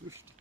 Lustig.